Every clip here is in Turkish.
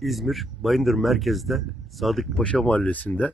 İzmir Bayındır merkezde Sadık Paşa Mahallesi'nde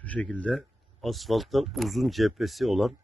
şu şekilde asfaltta uzun cephesi olan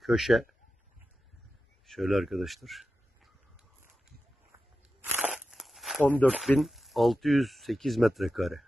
köşe şöyle arkadaşlar 14.608 metrekare.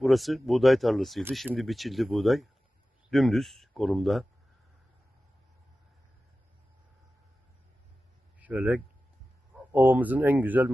Burası buğday tarlasıydı. Şimdi biçildi buğday. Dümdüz konumda. Şöyle ovamızın en güzel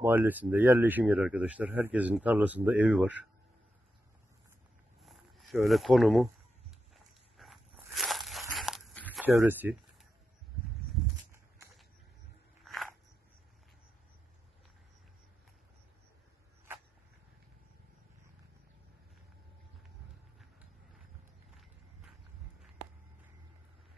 mahallesinde yerleşim yeri arkadaşlar. Herkesin tarlasında evi var. Şöyle konumu çevresi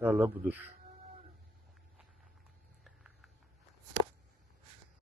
tarla budur.